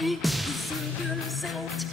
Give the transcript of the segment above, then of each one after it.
me is fingers out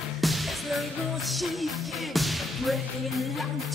As night was shaking, praying out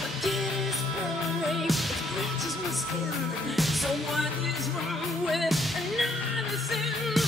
My kid is burning, it reaches my skin So what is wrong with another sin?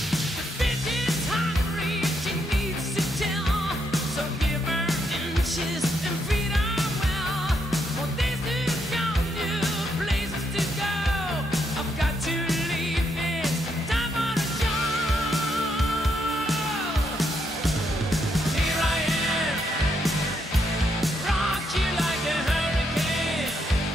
She's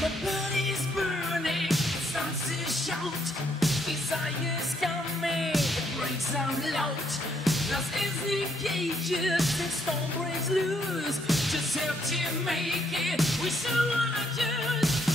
My body's burning, it starts to shout. Desire's coming, it breaks out loud. Lost is the cages, and storm breaks loose. Just have to make it. We still wanna choose.